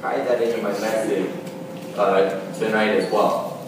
tie that into my message uh, tonight as well.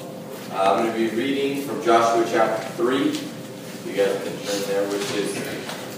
Uh, I'm going to be reading from Joshua chapter 3. You guys can turn there, which is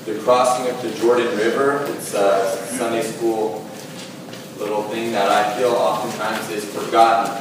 the crossing of the Jordan River. It's a Sunday school little thing that I feel oftentimes is forgotten.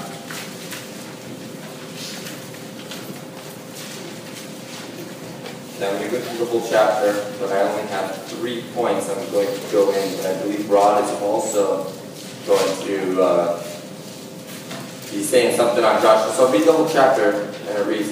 Now to go through the whole chapter, but I only have three points I'm going to go in. But I believe Rod is also going to uh, be saying something on Joshua. So I'll read the whole chapter, and it reads,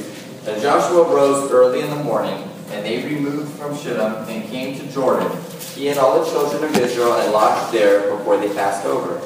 And Joshua rose early in the morning, and they removed from Shittim and came to Jordan, he and all the children of Israel, and lodged there before they passed over.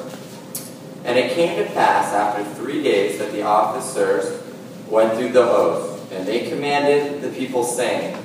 And it came to pass after three days that the officers went through the host, and they commanded the people, saying,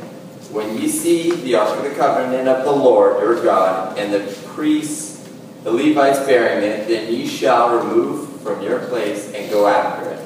When ye see the ark of the covenant of the Lord your God, and the priests, the Levites bearing it, then ye shall remove from your place and go after it.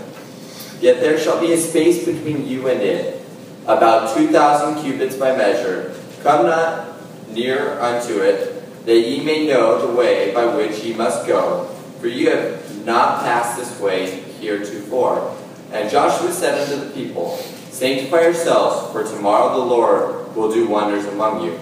Yet there shall be a space between you and it, about two thousand cubits by measure. Come not near unto it, that ye may know the way by which ye must go, for ye have not passed this way heretofore. And Joshua said unto the people, Sanctify yourselves, for tomorrow the Lord will do wonders among you.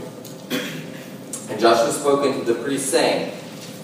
And Joshua spoke unto the priests, saying,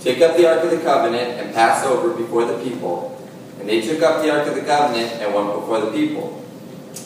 Take up the ark of the covenant and pass over before the people. And they took up the ark of the covenant and went before the people.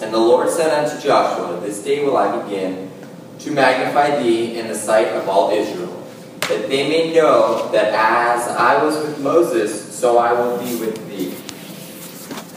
And the Lord said unto Joshua, This day will I begin to magnify thee in the sight of all Israel, that they may know that as I was with Moses, so I will be with thee.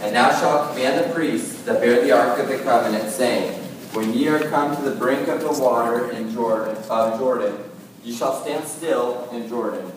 And thou shalt command the priests that bear the ark of the covenant, saying, When ye are come to the brink of the water in Jordan, of Jordan, ye shall stand still in Jordan.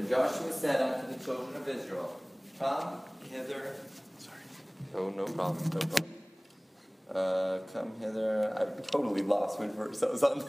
And Joshua said unto the children of Israel, Come hither. Sorry. Oh, no problem. No problem. Uh, come hither. I'm totally lost when verse I was on.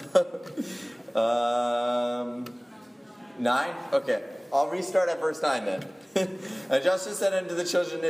um, nine? Okay. I'll restart at verse 9 then. and Joshua said unto the children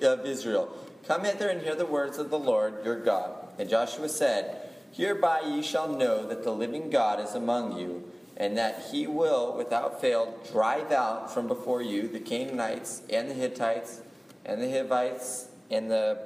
of Israel, Come hither and hear the words of the Lord your God. And Joshua said, Hereby ye shall know that the living God is among you, and that he will, without fail, drive out from before you the Canaanites, and the Hittites, and the Hivites, and the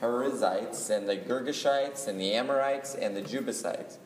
Perizzites, and the Girgashites, and the Amorites, and the Jebusites.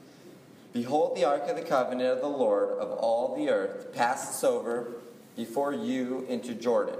Behold, the ark of the covenant of the Lord of all the earth passes over before you into Jordan.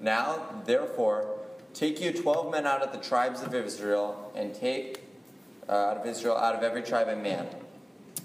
Now, therefore, take you twelve men out of the tribes of Israel, and take uh, out of Israel, out of every tribe, a man.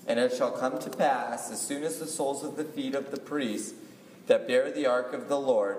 And it shall come to pass, as soon as the soles of the feet of the priests that bear the ark of the Lord,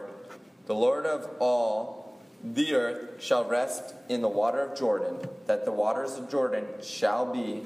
the Lord of all the earth, shall rest in the water of Jordan, that the waters of Jordan shall be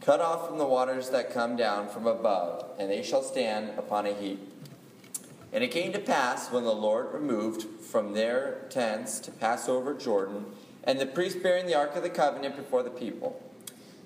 cut off from the waters that come down from above, and they shall stand upon a heap. And it came to pass when the Lord removed from their tents to pass over Jordan, and the priests bearing the ark of the covenant before the people.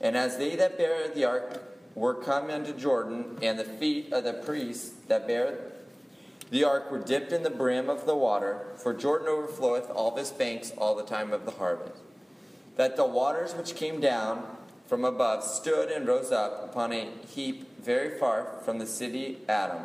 And as they that bear the ark were come into Jordan, and the feet of the priests that bear the ark were dipped in the brim of the water, for Jordan overfloweth all his banks all the time of the harvest. That the waters which came down from above stood and rose up upon a heap very far from the city Adam.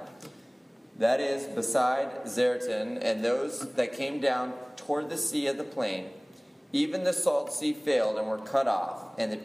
That is, beside Zaretan, and those that came down toward the sea of the plain. Even the salt sea failed and were cut off, and the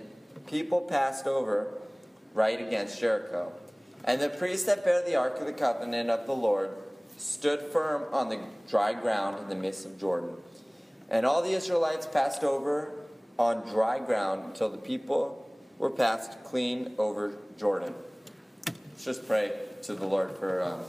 people passed over right against Jericho. And the priests that bear the ark of the covenant of the Lord stood firm on the dry ground in the midst of Jordan. And all the Israelites passed over on dry ground until the people were passed clean over Jordan. Let's just pray to the Lord for um,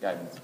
guidance.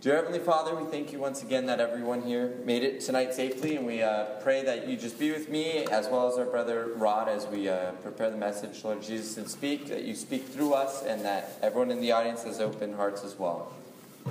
Dear Heavenly Father, we thank you once again that everyone here made it tonight safely, and we uh, pray that you just be with me as well as our brother Rod as we uh, prepare the message, Lord Jesus, and speak, that you speak through us, and that everyone in the audience has open hearts as well.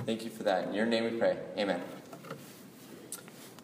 Thank you for that. In your name we pray. Amen.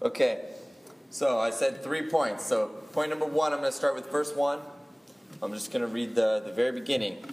Okay, so I said three points. So, point number one, I'm going to start with verse one. I'm just going to read the, the very beginning.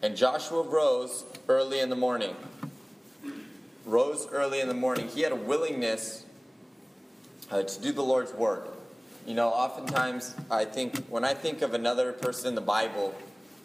And Joshua rose early in the morning. Rose early in the morning. He had a willingness uh, to do the Lord's work. You know, oftentimes I think, when I think of another person in the Bible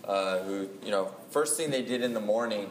uh, who, you know, first thing they did in the morning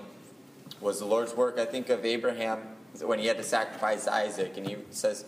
was the Lord's work. I think of Abraham when he had to sacrifice Isaac, and he says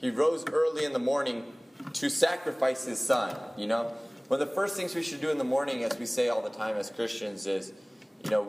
he rose early in the morning to sacrifice his son. You know, one of the first things we should do in the morning, as we say all the time as Christians, is, you know,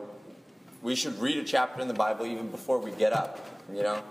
we should read a chapter in the Bible even before we get up. You know,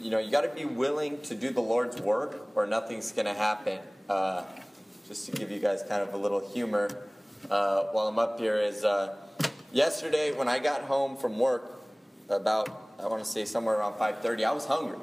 you know, you got to be willing to do the Lord's work, or nothing's going to happen. Uh, just to give you guys kind of a little humor uh, while I'm up here is uh, yesterday when I got home from work about I want to say somewhere around 5:30 I was hungry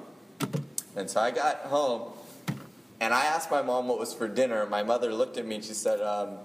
and so I got home and I asked my mom what was for dinner my mother looked at me and she said um,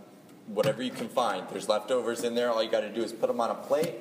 whatever you can find there's leftovers in there all you got to do is put them on a plate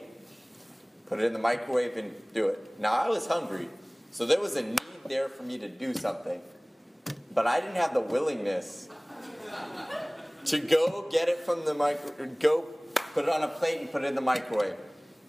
put it in the microwave and do it now I was hungry so there was a need there for me to do something but I didn't have the willingness to go get it from the micro, go put it on a plate and put it in the microwave.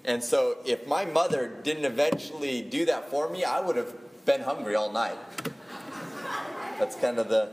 And so, if my mother didn't eventually do that for me, I would have been hungry all night. That's kind of the,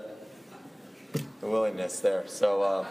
the willingness there. So, uh,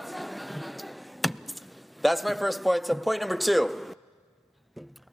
that's my first point. So, point number two.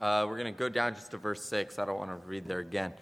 Uh, we're going to go down just to verse 6. I don't want to read there again.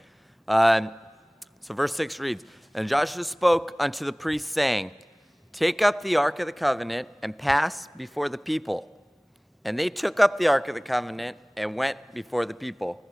Um, so, verse 6 reads And Joshua spoke unto the priests, saying, Take up the Ark of the Covenant and pass before the people. And they took up the Ark of the Covenant and went before the people.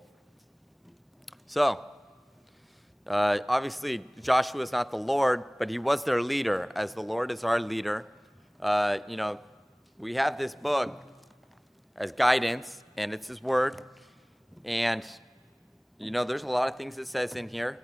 So, uh, obviously, Joshua is not the Lord, but he was their leader, as the Lord is our leader. Uh, you know, we have this book as guidance, and it's his word. And, you know, there's a lot of things it says in here,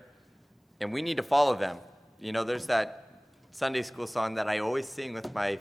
and we need to follow them. You know, there's that Sunday school song that I always sing with my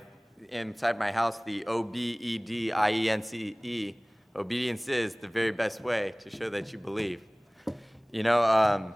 inside my house, the O B E D I E N C E. Obedience is the very best way to show that you believe. You know, um,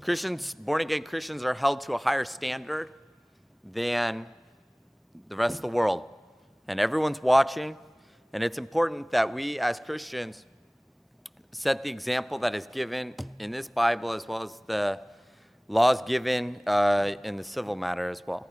Christians, born again Christians, are held to a higher standard than the rest of the world. And everyone's watching. And it's important that we, as Christians, set the example that is given in this Bible as well as the laws given uh, in the civil matter as well.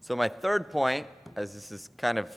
So, my third point, as this is kind of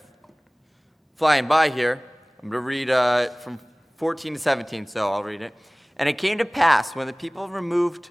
flying by here, I'm going to read uh, from 14 to 17, so I'll read it. And it came to pass when the people removed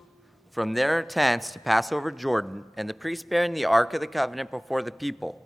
from their tents to pass over Jordan, and the priests bearing the ark of the covenant before the people.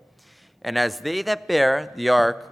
And as they that bear the ark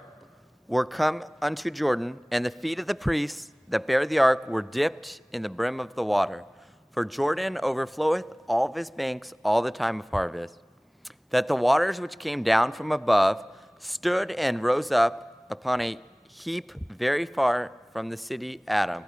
were come unto Jordan, and the feet of the priests that bear the ark were dipped in the brim of the water, for Jordan overfloweth all of his banks all the time of harvest. That the waters which came down from above stood and rose up upon a heap very far from the city Adam.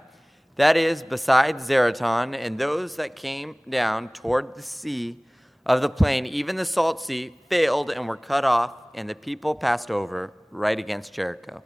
That is, beside Zaretan, and those that came down toward the sea of the plain, even the salt sea, failed and were cut off, and the people passed over right against Jericho.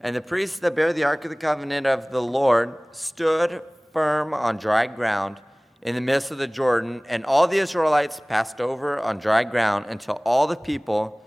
And the priests that bear the ark of the covenant of the Lord stood firm on dry ground in the midst of the Jordan, and all the Israelites passed over on dry ground until all the people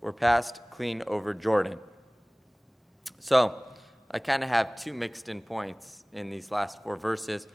were passed clean over Jordan. So, I kind of have two mixed in points in these last four verses,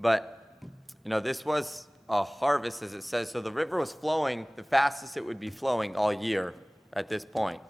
but you know, this was a harvest, as it says. So the river was flowing the fastest it would be flowing all year at this point.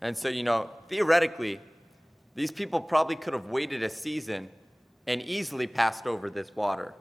And so, you know, theoretically, these people probably could have waited a season and easily passed over this water,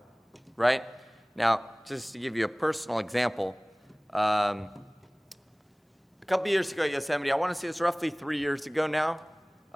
right? Now, just to give you a personal example, um, a couple years ago at Yosemite, I want to say it's roughly three years ago now.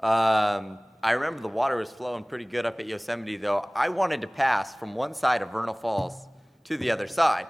Um, I remember the water was flowing pretty good up at Yosemite, though. I wanted to pass from one side of Vernal Falls to the other side.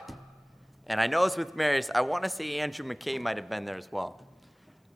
And I know it's with Marius. I want to say Andrew McKay might have been there as well.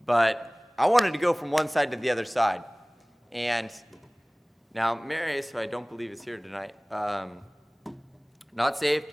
But I wanted to go from one side to the other side. And now, Marius, who I don't believe is here tonight, um, not saved.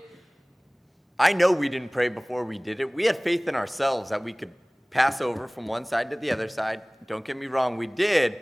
I know we didn't pray before we did it. We had faith in ourselves that we could pass over from one side to the other side. Don't get me wrong, we did,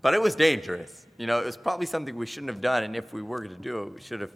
but it was dangerous. You know, it was probably something we shouldn't have done, and if we were going to do it, we should have,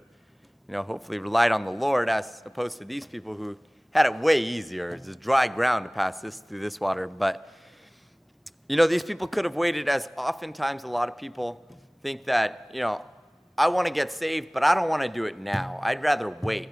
you know, hopefully relied on the Lord as opposed to these people who had it way easier. It's just dry ground to pass this through this water, but you know, these people could have waited, as oftentimes a lot of people think that, you know, I want to get saved, but I don't want to do it now. I'd rather wait.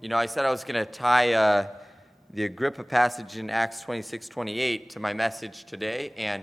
You know, I said I was going to tie uh, the Agrippa passage in Acts 26 28 to my message today, and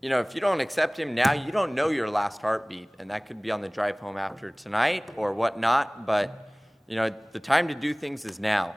you know, if you don't accept him now, you don't know your last heartbeat. And that could be on the drive home after tonight or whatnot. But, you know, the time to do things is now.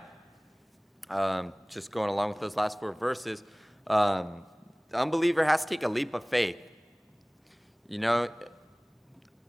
Um, just going along with those last four verses, um, the unbeliever has to take a leap of faith. You know,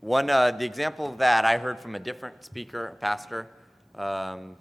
one uh, the example of that I heard from a different speaker, a pastor, um,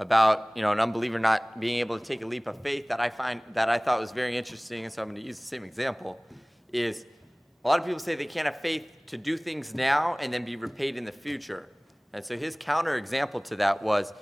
about you know an unbeliever not being able to take a leap of faith that I find that I thought was very interesting, and so I'm going to use the same example. Is a lot of people say they can't have faith to do things now and then be repaid in the future, and so his counter example to that was,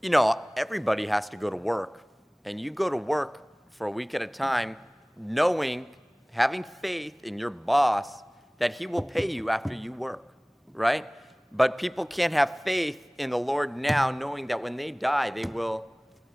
you know, everybody has to go to work, and you go to work for a week at a time, knowing, having faith in your boss that he will pay you after you work, right? But people can't have faith in the Lord now, knowing that when they die, they will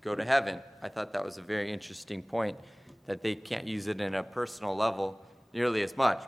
go to heaven. I thought that was a very interesting point, that they can't use it in a personal level nearly as much.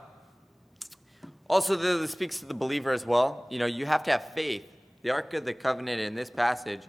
Also, this speaks to the believer as well. You know, you have to have faith. The Ark of the Covenant in this passage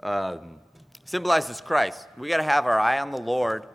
um, symbolizes Christ. We got to have our eye on the Lord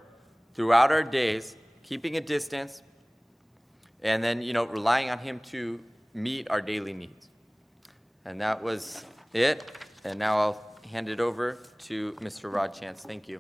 throughout our days, keeping a distance, and then, you know, relying on Him to meet our daily needs. And that was it. And now I'll hand it over to Mr. Rod Chance. Thank you.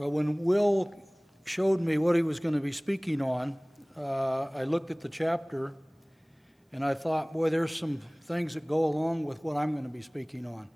Well, when Will showed me what he was going to be speaking on, uh, I looked at the chapter and I thought, boy, there's some things that go along with what I'm going to be speaking on.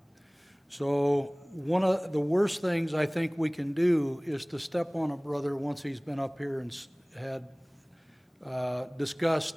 So, one of the worst things I think we can do is to step on a brother once he's been up here and had uh, discussed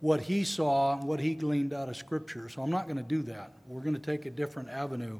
what he saw and what he gleaned out of Scripture. So, I'm not going to do that. We're going to take a different avenue,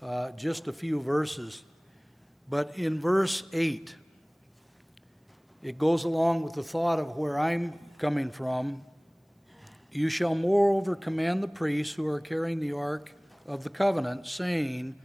uh, just a few verses. But in verse 8, it goes along with the thought of where I'm coming from you shall moreover command the priests who are carrying the ark of the covenant, saying,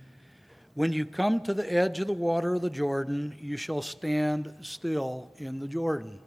When you come to the edge of the water of the Jordan, you shall stand still in the Jordan.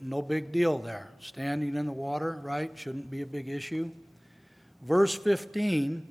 No big deal there. Standing in the water, right? Shouldn't be a big issue. Verse 15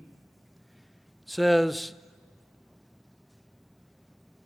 says,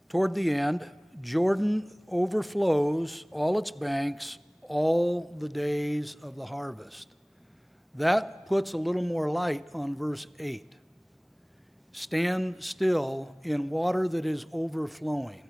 toward the end, Jordan overflows all its banks all the days of the harvest. That puts a little more light on verse 8. Stand still in water that is overflowing.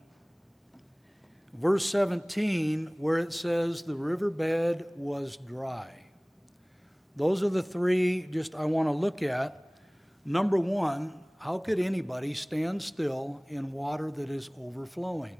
Verse 17, where it says the riverbed was dry. Those are the three just I want to look at. Number one, how could anybody stand still in water that is overflowing?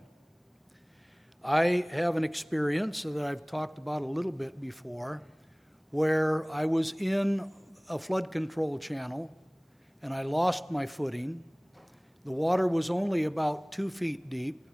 I have an experience that I've talked about a little bit before where I was in a flood control channel and I lost my footing. The water was only about two feet deep.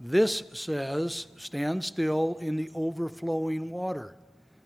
This says, stand still in the overflowing water.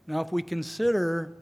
Now, if we consider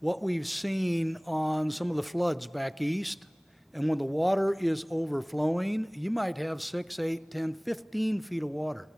what we've seen on some of the floods back east, and when the water is overflowing, you might have 6, 8, 10, 15 feet of water.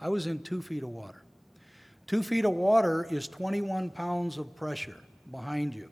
I was in two feet of water. Two feet of water is 21 pounds of pressure behind you.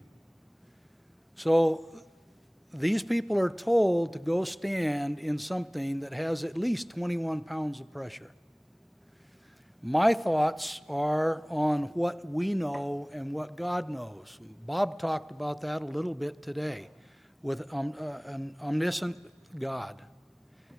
So these people are told to go stand in something that has at least 21 pounds of pressure. My thoughts are on what we know and what God knows. Bob talked about that a little bit today with um, uh, an omniscient God.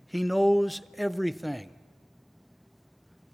He knows everything.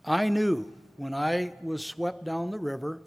I knew when I was swept down the river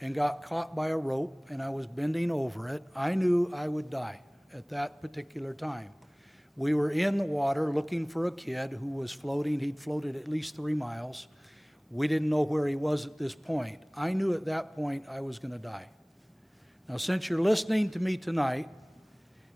and got caught by a rope and I was bending over it, I knew I would die at that particular time. We were in the water looking for a kid who was floating. He'd floated at least three miles. We didn't know where he was at this point. I knew at that point I was going to die. Now, since you're listening to me tonight,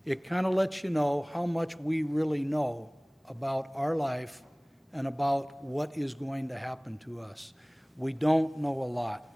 it kind of lets you know how much we really know about our life and about what is going to happen to us. We don't know a lot.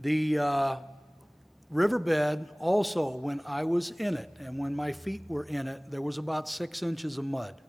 The uh, riverbed, also, when I was in it and when my feet were in it, there was about six inches of mud.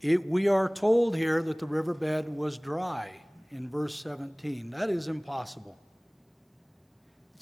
It, we are told here that the riverbed was dry in verse 17. That is impossible.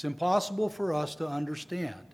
It's impossible for us to understand.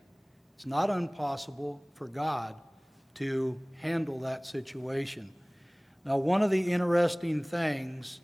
It's not impossible for God to handle that situation. Now, one of the interesting things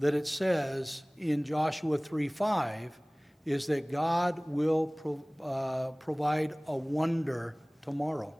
that it says in Joshua 3 5 is that God will pro- uh, provide a wonder tomorrow.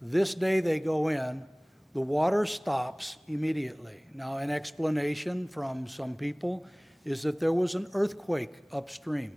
This day they go in, the water stops immediately. Now, an explanation from some people is that there was an earthquake upstream.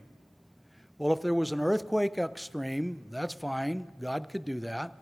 Well, if there was an earthquake upstream, that's fine. God could do that.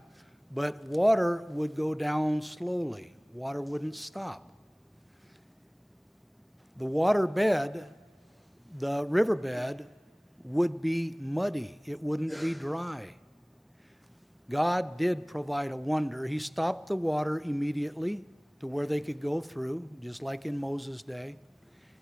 But water would go down slowly, water wouldn't stop. The water bed, the riverbed, would be muddy, it wouldn't be dry. God did provide a wonder. He stopped the water immediately to where they could go through, just like in Moses' day.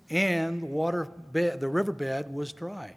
And the water bed, the riverbed was dry.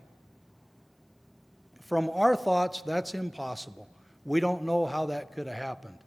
From our thoughts, that's impossible. We don't know how that could have happened.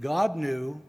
God knew,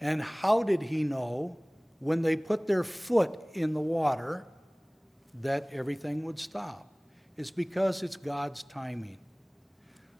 and how did He know when they put their foot in the water that everything would stop? It's because it's God's timing.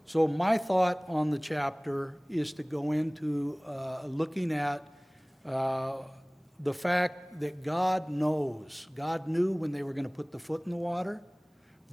So, my thought on the chapter is to go into uh, looking at uh, the fact that God knows. God knew when they were going to put the foot in the water,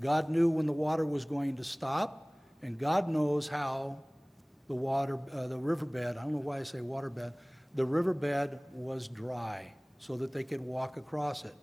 God knew when the water was going to stop, and God knows how the water, uh, the riverbed, I don't know why I say waterbed, the riverbed was dry so that they could walk across it.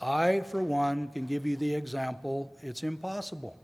I, for one, can give you the example it's impossible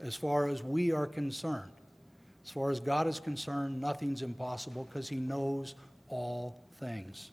as far as we are concerned. As far as God is concerned, nothing's impossible because He knows all things.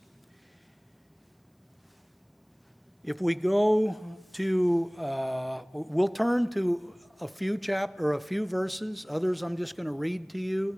If we go to, uh, we'll turn to a few chapter or a few verses. Others I'm just going to read to you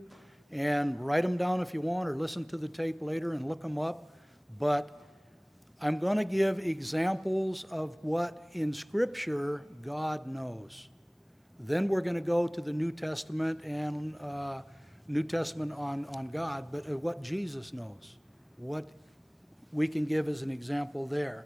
and write them down if you want, or listen to the tape later and look them up. But I'm going to give examples of what in Scripture God knows. Then we're going to go to the New Testament and uh, New Testament on, on God, but what Jesus knows, what we can give as an example there.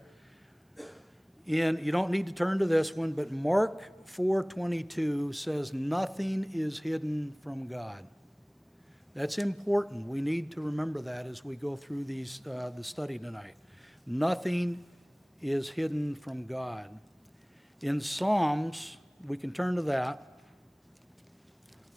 In, you don't need to turn to this one, but Mark 4:22 says nothing is hidden from God. That's important. We need to remember that as we go through these uh, the study tonight. Nothing is hidden from God. In Psalms we can turn to that.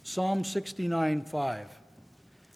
Psalm 69 5.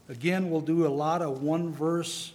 Again, we'll do a lot of one verse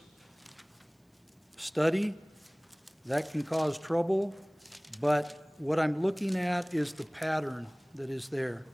study. That can cause trouble, but what I'm looking at is the pattern that is there.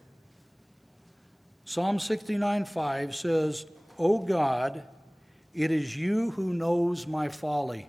Psalm 69 5 says, O God, it is you who knows my folly,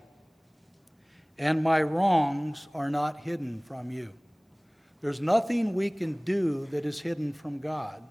and my wrongs are not hidden from you. There's nothing we can do that is hidden from God.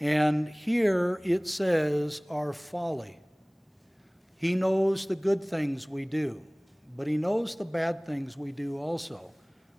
And here it says our folly. He knows the good things we do, but He knows the bad things we do also.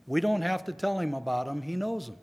We don't have to tell Him about them, He knows them.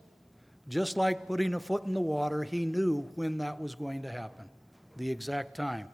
Just like putting a foot in the water, He knew when that was going to happen, the exact time.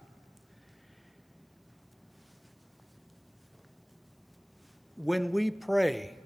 When we pray,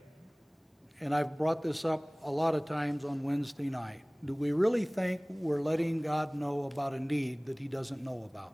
and I've brought this up a lot of times on Wednesday night. Do we really think we're letting God know about a need that He doesn't know about?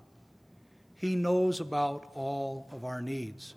He knows about all of our needs.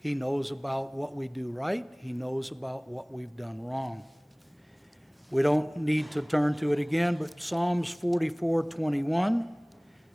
He knows about what we do right, He knows about what we've done wrong. We don't need to turn to it again, but Psalms 44 21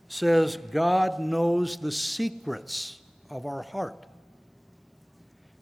says, God knows the secrets of our heart.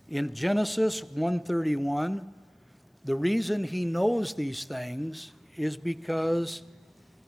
In Genesis 131, the reason he knows these things is because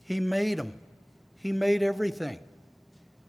he made them. He made everything.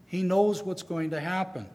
He knows what's going to happen.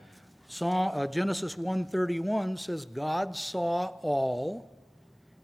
Saw, uh, Genesis 1:31 says God saw all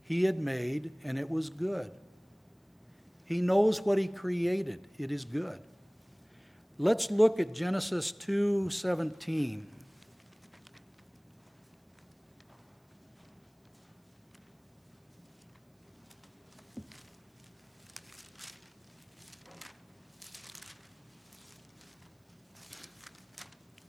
he had made and it was good. He knows what he created. It is good. Let's look at Genesis 2:17.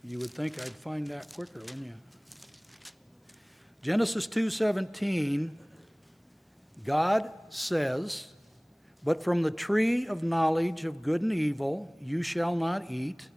You would think I'd find that quicker, wouldn't you? Genesis 2:17 God says, "But from the tree of knowledge of good and evil you shall not eat,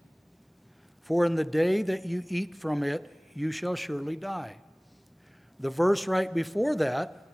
for in the day that you eat from it you shall surely die." The verse right before that,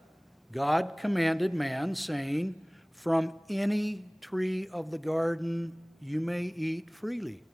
God commanded man saying, "From any tree of the garden you may eat freely,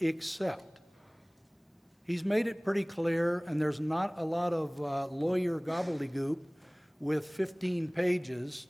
except He's made it pretty clear, and there's not a lot of uh, lawyer gobbledygook with 15 pages.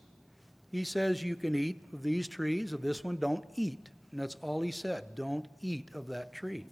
He says you can eat of these trees, of this one, don't eat. And that's all he said don't eat of that tree.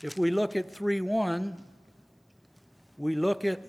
If we look at 3 1, we look at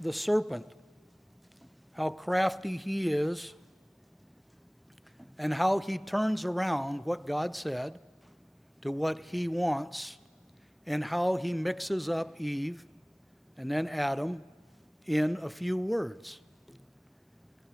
the serpent, how crafty he is, and how he turns around what God said to what he wants and how he mixes up Eve and then Adam in a few words.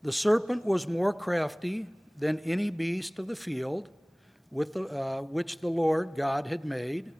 The serpent was more crafty than any beast of the field with the, uh, which the Lord God had made.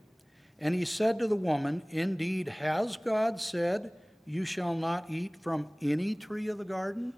And he said to the woman, Indeed, has God said, You shall not eat from any tree of the garden?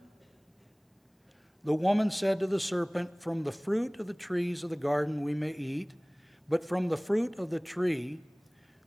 The woman said to the serpent, From the fruit of the trees of the garden we may eat, but from the fruit of the tree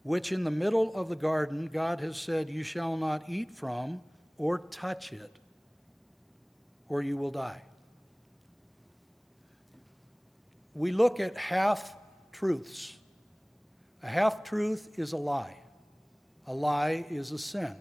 which in the middle of the garden God has said, You shall not eat from or touch it, or you will die. We look at half truths. A half truth is a lie, a lie is a sin.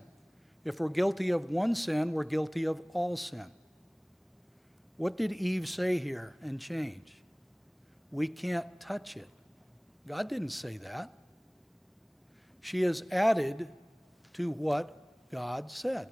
If we're guilty of one sin, we're guilty of all sin. What did Eve say here and change? We can't touch it. God didn't say that she has added to what God said.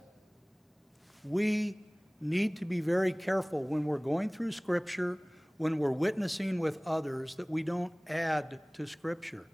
We need to be very careful when we're going through Scripture, when we're witnessing with others, that we don't add to Scripture.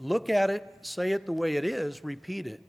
Look at it, say it the way it is, repeat it,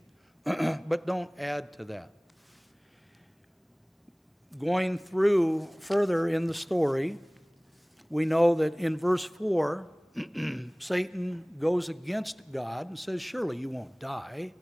but don't add to that. Going through further in the story, we know that in verse 4, Satan goes against God and says, Surely you won't die.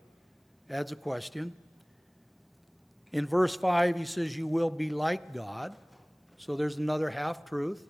Adds a question. In verse 5, he says, You will be like God. So there's another half truth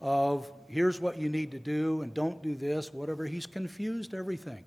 of here's what you need to do and don't do this, whatever. He's confused everything.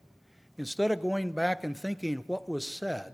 Instead of going back and thinking what was said,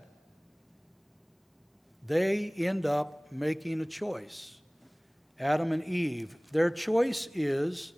they end up making a choice. Adam and Eve. Their choice is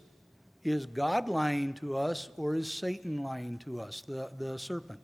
is God lying to us or is Satan lying to us, the, the serpent?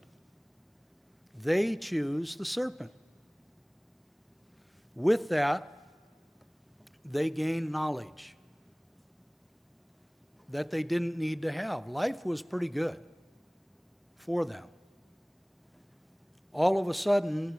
They choose the serpent. With that, they gain knowledge that they didn't need to have. Life was pretty good for them. All of a sudden,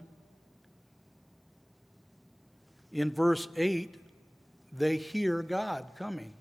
in verse 8, they hear God coming.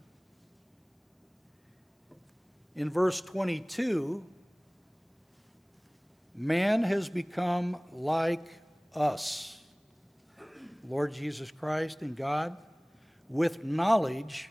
In verse 22, man has become like us, Lord Jesus Christ and God, with knowledge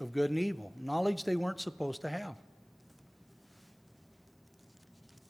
of good and evil, knowledge they weren't supposed to have.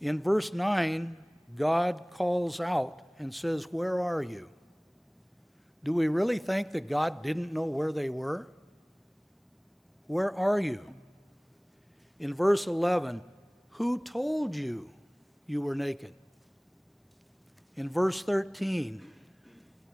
In verse 9, God calls out and says, Where are you? Do we really think that God didn't know where they were? Where are you? In verse 11, who told you you were naked? In verse 13,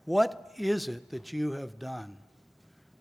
what is it that you have done?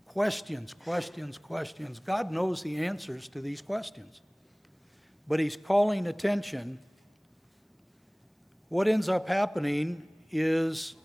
Questions, questions, questions. God knows the answers to these questions. But He's calling attention. What ends up happening is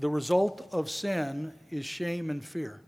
the result of sin is shame and fear.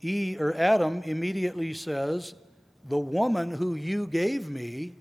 He or Adam immediately says, The woman who you gave me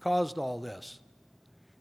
caused all this.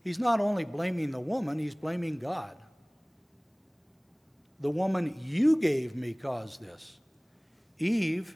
He's not only blaming the woman, he's blaming God. The woman you gave me caused this. Eve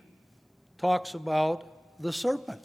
talks about the serpent.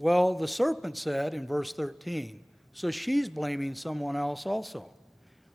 Well, the serpent said in verse 13, so she's blaming someone else also.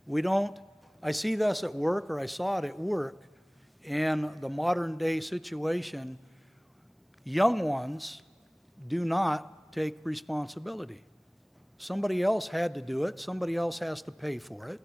We don't, I see this at work or I saw it at work and the modern day situation, young ones do not take responsibility. Somebody else had to do it, somebody else has to pay for it,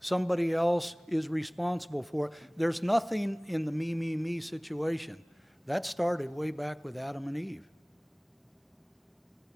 somebody else is responsible for it. There's nothing in the me, me, me situation. That started way back with Adam and Eve.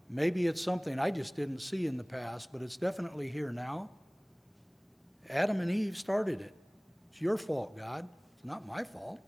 Maybe it's something I just didn't see in the past, but it's definitely here now. Adam and Eve started it. It's your fault, God. Not my fault.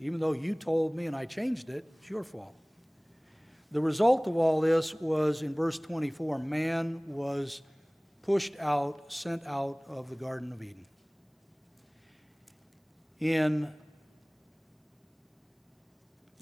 Even though you told me and I changed it, it's your fault. The result of all this was in verse 24 man was pushed out, sent out of the Garden of Eden. In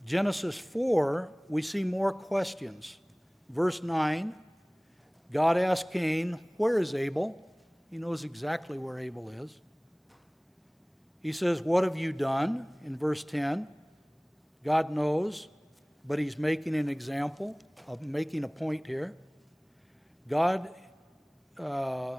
Genesis 4, we see more questions. Verse 9, God asked Cain, Where is Abel? He knows exactly where Abel is. He says, What have you done? In verse 10, God knows, but he's making an example of making a point here. God, uh,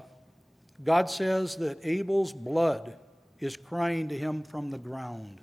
God says that Abel's blood is crying to him from the ground.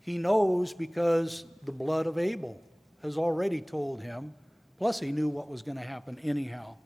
He knows because the blood of Abel has already told him, plus, he knew what was going to happen anyhow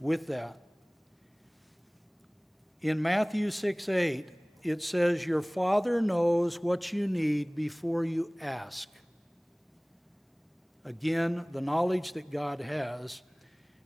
with that. In Matthew 6 8, it says, Your Father knows what you need before you ask. Again, the knowledge that God has.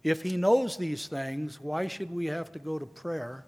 If He knows these things, why should we have to go to prayer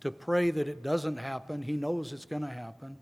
to pray that it doesn't happen? He knows it's going to happen.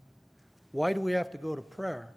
Why do we have to go to prayer?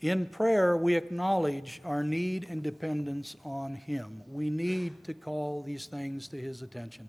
In prayer, we acknowledge our need and dependence on Him. We need to call these things to His attention.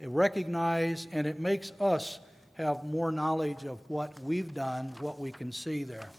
It recognizes and it makes us have more knowledge of what we've done, what we can see there.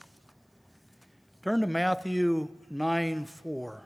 Turn to Matthew 9 4.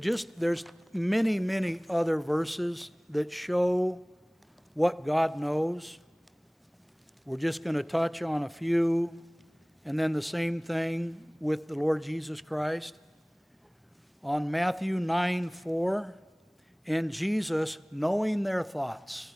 Just there's many, many other verses that show what God knows. We're just going to touch on a few, and then the same thing with the Lord Jesus Christ. On Matthew 9 4, and Jesus, knowing their thoughts,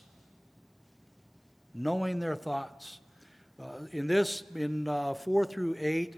knowing their thoughts. Uh, in this, in uh, 4 through 8,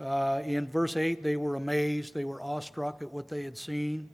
uh, in verse 8, they were amazed, they were awestruck at what they had seen.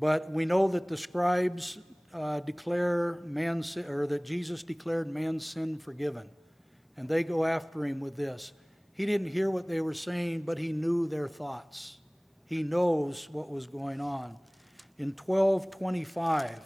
But we know that the scribes uh, declare man's or that Jesus declared man's sin forgiven, and they go after him with this. He didn't hear what they were saying, but he knew their thoughts. He knows what was going on. In 1225,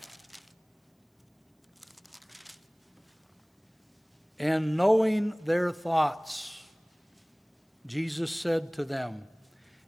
and knowing their thoughts, Jesus said to them,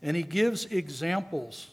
and he gives examples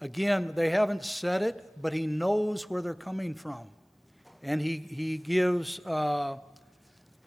Again, they haven't said it, but he knows where they're coming from. And he, he gives uh,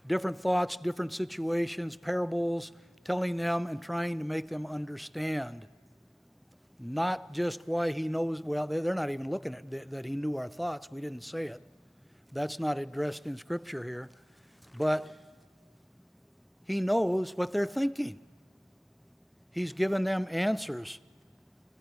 different thoughts, different situations, parables, telling them and trying to make them understand. Not just why he knows, well, they're not even looking at that he knew our thoughts. We didn't say it. That's not addressed in Scripture here. But he knows what they're thinking. He's given them answers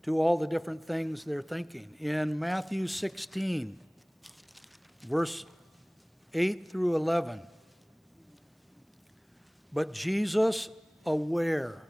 to all the different things they're thinking. In Matthew 16, verse 8 through 11, but Jesus, aware,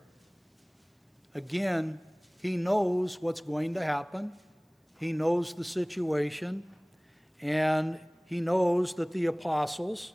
again, he knows what's going to happen, he knows the situation, and he knows that the apostles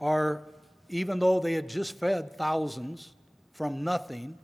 are, even though they had just fed thousands from nothing,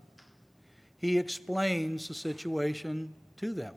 he explains the situation to them.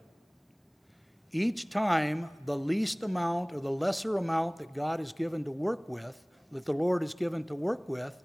Each time, the least amount or the lesser amount that God is given to work with, that the Lord is given to work with,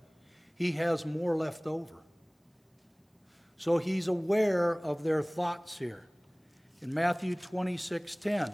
he has more left over. So he's aware of their thoughts here. In Matthew 26 10.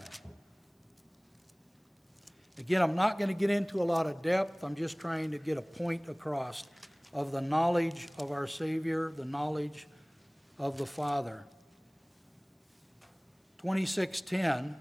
Again, I'm not going to get into a lot of depth. I'm just trying to get a point across of the knowledge of our Savior, the knowledge of the Father. 26:10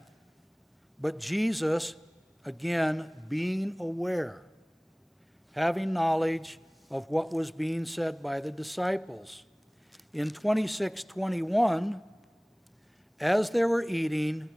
But Jesus again being aware having knowledge of what was being said by the disciples. In 26:21 as they were eating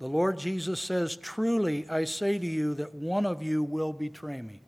The Lord Jesus says, Truly I say to you that one of you will betray me.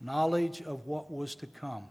Knowledge of what was to come.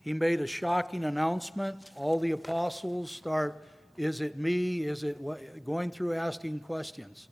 He made a shocking announcement. All the apostles start, Is it me? Is it what? Going through asking questions.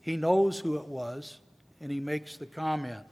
He knows who it was, and he makes the comment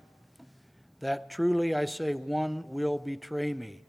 that truly I say, one will betray me.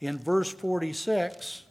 In verse 46,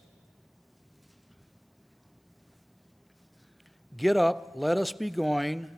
Get up, let us be going,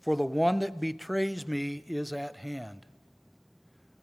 for the one that betrays me is at hand.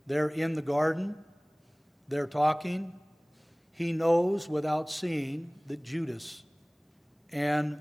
They're in the garden, they're talking. He knows without seeing that Judas and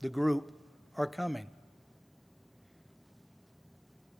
the group are coming.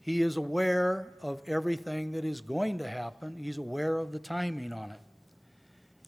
He is aware of everything that is going to happen. He's aware of the timing on it.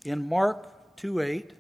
In Mark 2 8,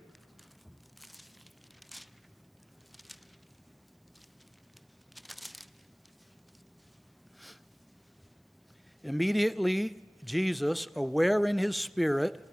Immediately, Jesus, aware in his spirit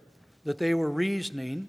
that they were reasoning,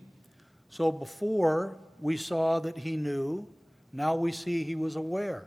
so before we saw that he knew, now we see he was aware.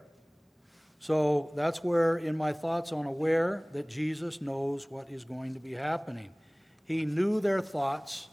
So that's where, in my thoughts on aware, that Jesus knows what is going to be happening. He knew their thoughts.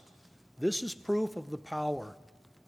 This is proof of the power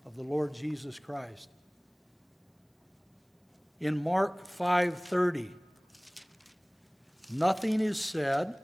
of the Lord Jesus Christ. In Mark 5:30, nothing is said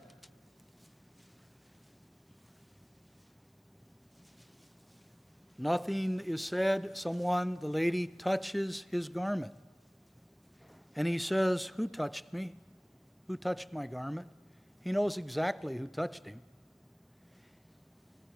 Nothing is said. Someone, the lady, touches his garment. And he says, Who touched me? Who touched my garment? He knows exactly who touched him.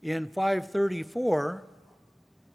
In 534,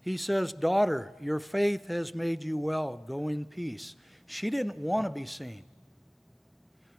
he says, Daughter, your faith has made you well. Go in peace. She didn't want to be seen.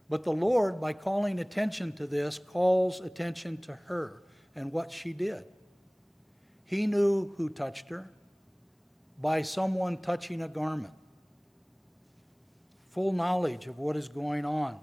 But the Lord, by calling attention to this, calls attention to her and what she did. He knew who touched her by someone touching a garment full knowledge of what is going on.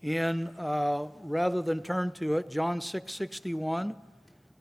In uh, rather than turn to it, John 6 61,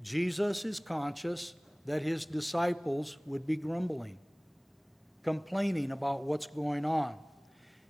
Jesus is conscious that his disciples would be grumbling, complaining about what's going on.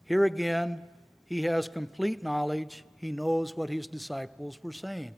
Here again, he has complete knowledge. He knows what his disciples were saying.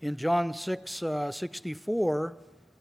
In John 6 uh, 64,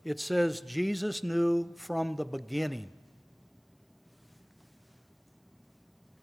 it says, Jesus knew from the beginning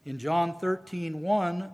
In John 13, 1,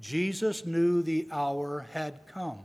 Jesus knew the hour had come.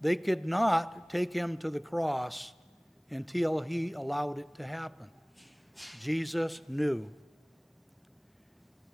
They could not take him to the cross until he allowed it to happen. Jesus knew.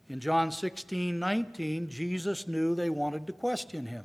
In John 16, 19, Jesus knew they wanted to question him.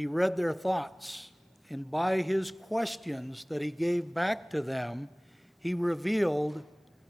He read their thoughts. And by his questions that he gave back to them, he revealed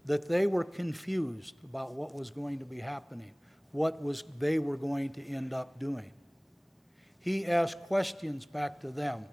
that they were confused about what was going to be happening, what was they were going to end up doing. He asked questions back to them,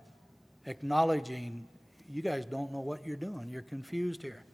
acknowledging, you guys don't know what you're doing. You're confused here.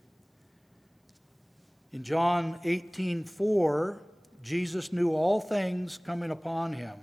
In John 18:4, Jesus knew all things coming upon him.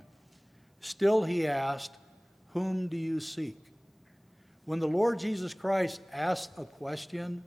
Still he asked, "Whom do you seek?" When the Lord Jesus Christ asked a question,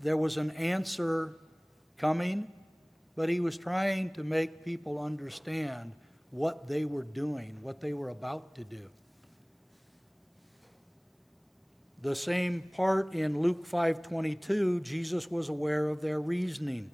there was an answer coming, but he was trying to make people understand what they were doing, what they were about to do. The same part in Luke 5:22, Jesus was aware of their reasoning.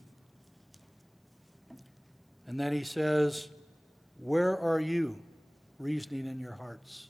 And then he says, "Where are you reasoning in your hearts?"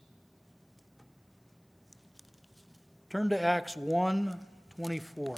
Turn to Acts 1 24.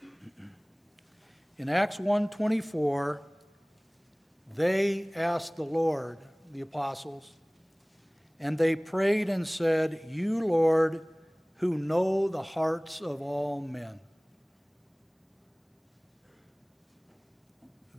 In Acts 1:24, they asked the Lord, the apostles, and they prayed and said, "You, Lord, who know the hearts of all men."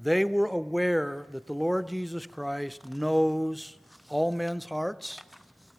They were aware that the Lord Jesus Christ knows all men's hearts,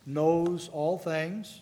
knows all things.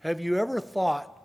Have you ever thought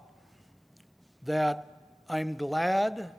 that I'm glad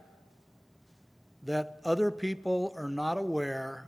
that other people are not aware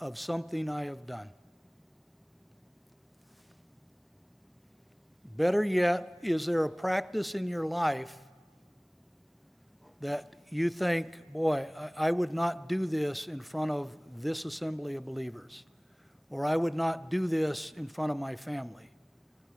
of something I have done. Better yet, is there a practice in your life that you think, boy, I, I, would not do this in front of this assembly of believers, or I would not do this in front of my family,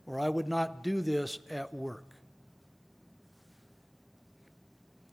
or I would not do this at work?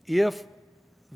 If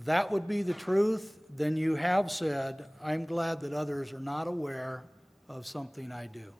that would be the truth, then you have said, I'm glad that others are not aware of something I do.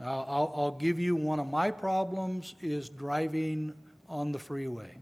Now, I'll, I'll give you one of my problems is driving on the freeway.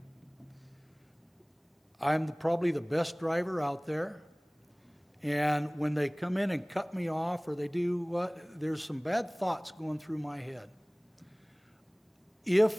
I'm probably the best driver out there. And when they come in and cut me off or they do what, there's some bad thoughts going through my head. If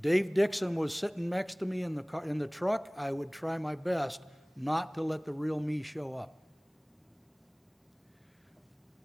Dave Dixon was sitting next to me in the, car, in the truck, I would try my best not to let the real me show up.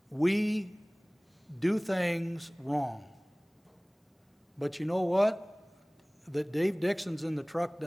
We do things wrong. But you know what? That Dave Dixon's in the truck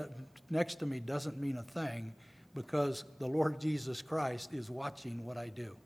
next to me doesn't mean a thing because the Lord Jesus Christ is watching what I do.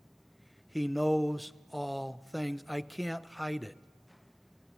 He knows all things. I can't hide it.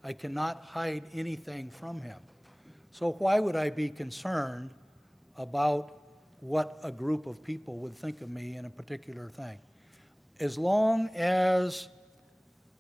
I cannot hide anything from him. So, why would I be concerned about what a group of people would think of me in a particular thing? As long as,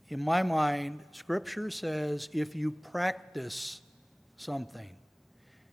in my mind, Scripture says if you practice something,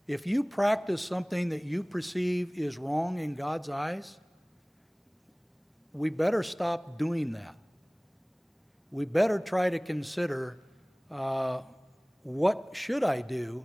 if you practice something that you perceive is wrong in God's eyes, we better stop doing that. We better try to consider uh, what should I do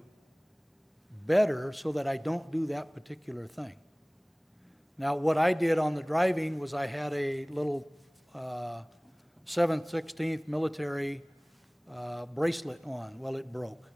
better so that I don't do that particular thing. Now, what I did on the driving was I had a little uh, 7th, 16th military uh, bracelet on. Well, it broke.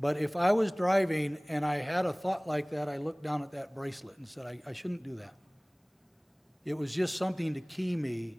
But if I was driving and I had a thought like that, I looked down at that bracelet and said, I, I shouldn't do that. It was just something to key me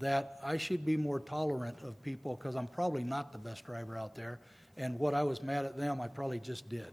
that I should be more tolerant of people because I'm probably not the best driver out there. And what I was mad at them, I probably just did.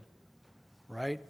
Right?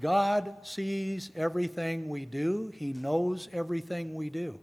God sees everything we do, He knows everything we do.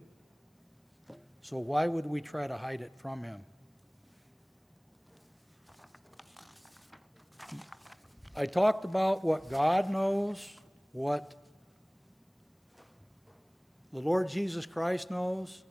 So why would we try to hide it from Him? I talked about what God knows, what the Lord Jesus Christ knows,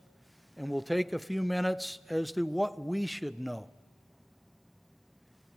and we'll take a few minutes as to what we should know.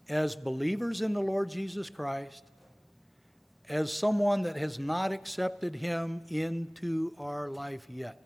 As believers in the Lord Jesus Christ, as someone that has not accepted Him into our life yet.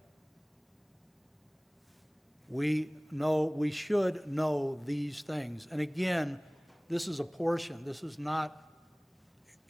We know, we should know these things. And again, this is a portion. This is not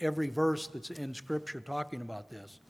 every verse that's in Scripture talking about this.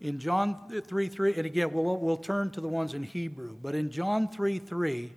In John 3 3, and again, we'll, we'll turn to the ones in Hebrew, but in John 3 3,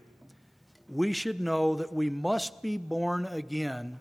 we should know that we must be born again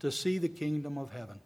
to see the kingdom of heaven.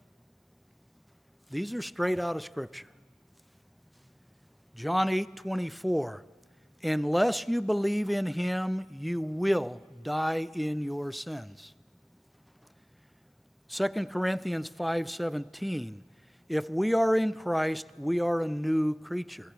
These are straight out of Scripture. John 8 24, unless you believe in him, you will die in your sins. 2 Corinthians 5:17 if we are in Christ, we are a new creature.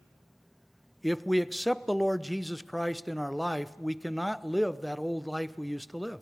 If we accept the Lord Jesus Christ in our life, we cannot live that old life we used to live.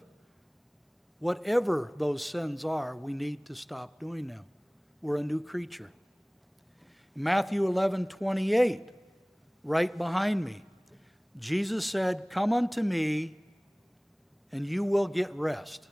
Whatever those sins are, we need to stop doing them. We're a new creature. Matthew 11 28, right behind me, Jesus said, Come unto me, and you will get rest.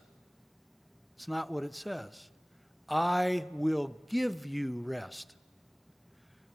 It's not what it says. I will give you rest.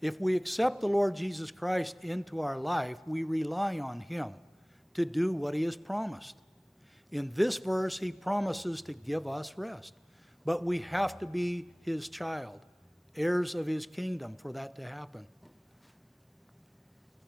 If we accept the Lord Jesus Christ into our life, we rely on Him to do what He has promised. In this verse, He promises to give us rest, but we have to be His child, heirs of His kingdom, for that to happen.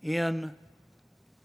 In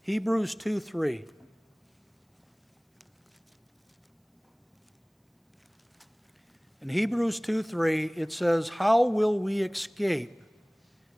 Hebrews 2 3, In Hebrews 2 3, it says, How will we escape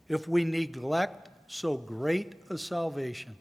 if we neglect so great a salvation?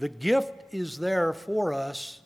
The gift is there for us,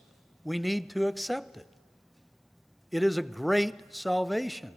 we need to accept it. It is a great salvation.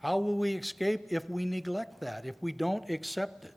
How will we escape if we neglect that, if we don't accept it?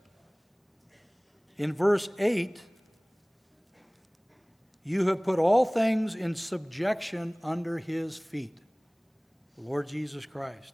In verse 8, you have put all things in subjection under his feet, the Lord Jesus Christ.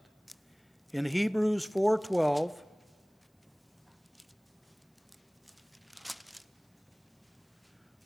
In Hebrews 4:12,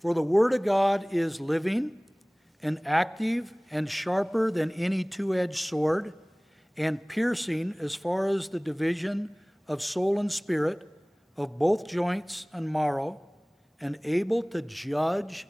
For the Word of God is living and active and sharper than any two edged sword, and piercing as far as the division of soul and spirit, of both joints and marrow, and able to judge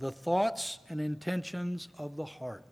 the thoughts and intentions of the heart.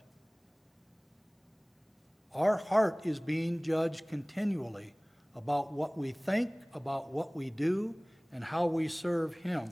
Our heart is being judged continually about what we think, about what we do, and how we serve Him.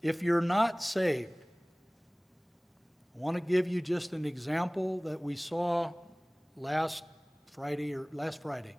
If you're not saved, I want to give you just an example that we saw last Friday or last Friday.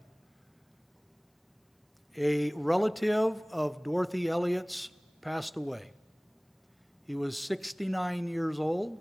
A relative of Dorothy Elliott's passed away. He was 69 years old.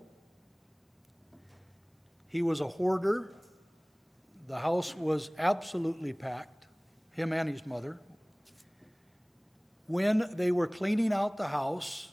He was a hoarder. The house was absolutely packed, him and his mother. When they were cleaning out the house,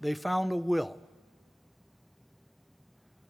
they found a will.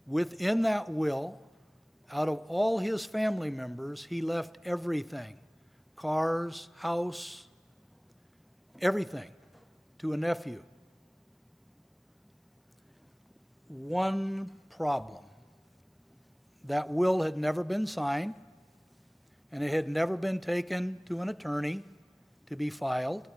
Within that will, out of all his family members, he left everything cars, house, everything to a nephew. One problem that will had never been signed, and it had never been taken to an attorney to be filed.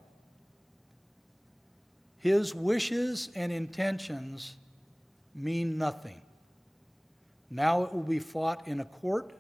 His wishes and intentions mean nothing. Now it will be fought in a court.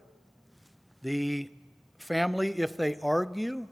The family, if they argue,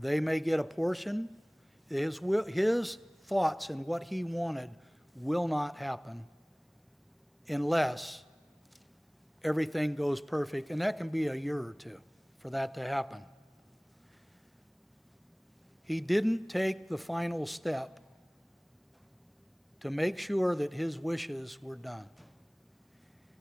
they may get a portion. His, his thoughts and what he wanted will not happen unless everything goes perfect. And that can be a year or two for that to happen. He didn't take the final step to make sure that his wishes were done.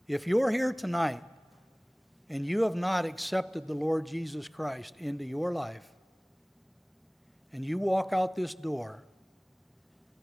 If you're here tonight and you have not accepted the Lord Jesus Christ into your life, and you walk out this door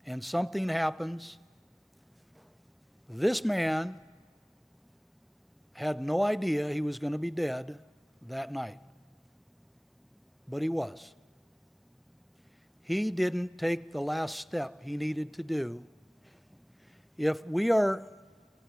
and something happens, this man had no idea he was going to be dead that night, but he was. He didn't take the last step he needed to do if we are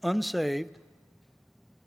unsaved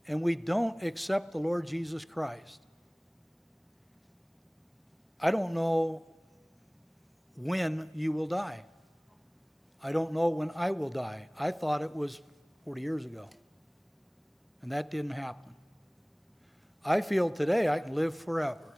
and we don't accept the Lord Jesus Christ, I don't know when you will die. I don't know when I will die. I thought it was 40 years ago, and that didn't happen. I feel today I can live forever,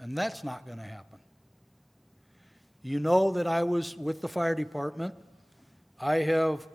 and that's not going to happen. You know that I was with the fire department. I have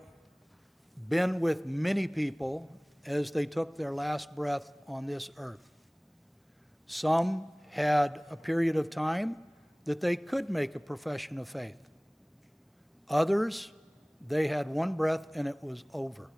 been with many people as they took their last breath on this earth. Some had a period of time that they could make a profession of faith. Others, they had one breath and it was over.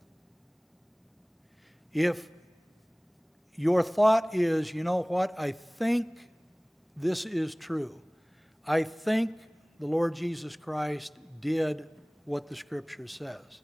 If your thought is, you know what, I think this is true. I think the Lord Jesus Christ did what the Scripture says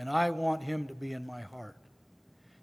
and I want him to be in my heart.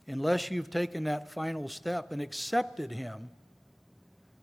Unless you've taken that final step and accepted him,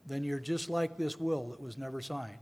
then you're just like this will that was never signed.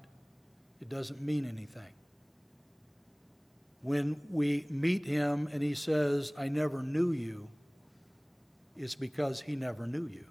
It doesn't mean anything. When we meet him and he says, I never knew you, it's because he never knew you.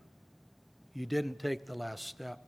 You didn't take the last step.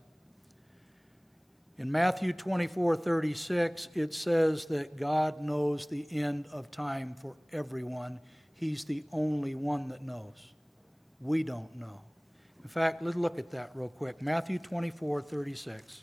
In Matthew 24 36, it says that God knows the end of time for everyone. He's the only one that knows. We don't know. In fact, let's look at that real quick. Matthew 24 36.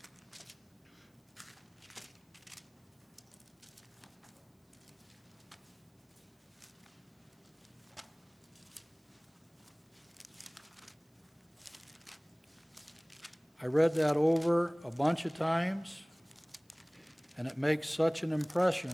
I read that over a bunch of times, and it makes such an impression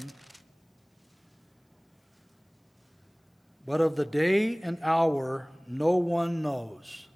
But of the day and hour no one knows,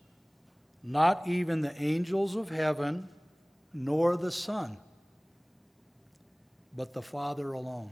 not even the angels of heaven, nor the Son, but the Father alone.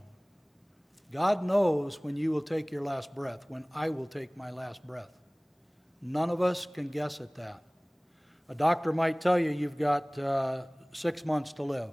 God knows when you will take your last breath, when I will take my last breath. None of us can guess at that. A doctor might tell you you've got uh, six months to live.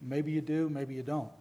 Maybe you do, maybe you don't.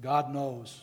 God knows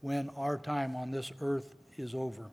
when our time on this earth is over.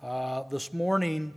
Uh, this morning,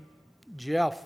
Jeff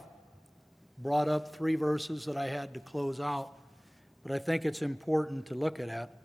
brought up three verses that I had to close out, but I think it's important to look at.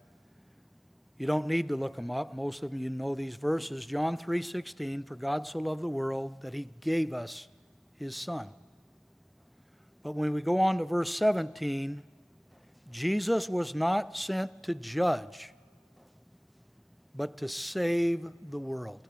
You don't need to look them up. Most of them you know these verses. John 3:16, for God so loved the world that he gave us his son. But when we go on to verse 17, Jesus was not sent to judge, but to save the world.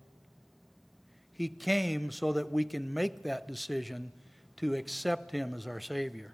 He came so that we can make that decision to accept him as our Savior.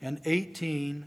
And 18,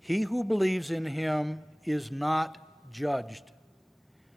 he who believes in him is not judged.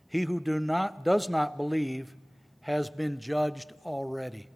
He who do not, does not believe has been judged already.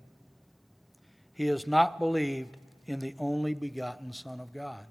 He has not believed in the only begotten Son of God.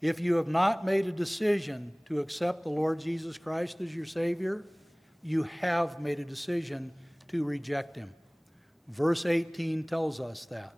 If you have not made a decision to accept the Lord Jesus Christ as your Savior, you have made a decision to reject Him. Verse 18 tells us that.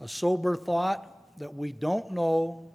A sober thought that we don't know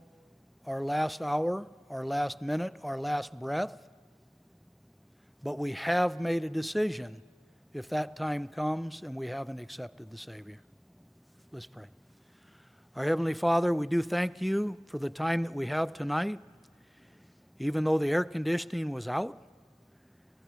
our last hour, our last minute, our last breath, but we have made a decision if that time comes and we haven't accepted the Savior. Let's pray. Our Heavenly Father, we do thank you for the time that we have tonight. Even though the air conditioning was out,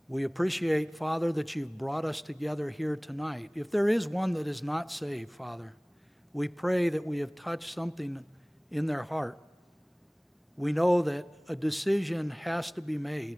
we appreciate, Father, that you've brought us together here tonight. If there is one that is not saved, Father, we pray that we have touched something in their heart. We know that a decision has to be made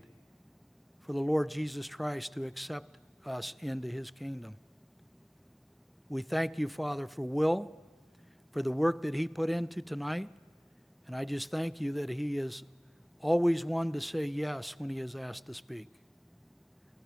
for the Lord Jesus Christ to accept us into his kingdom. We thank you, Father, for Will for the work that he put into tonight. And I just thank you that he is always one to say yes when he is asked to speak.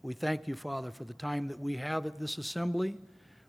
We thank you, Father, for the time that we have at this assembly,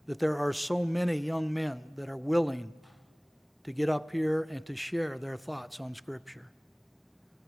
that there are so many young men that are willing to get up here and to share their thoughts on Scripture.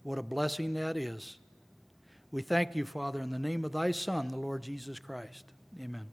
What a blessing that is. We thank you, Father, in the name of thy Son, the Lord Jesus Christ. Amen.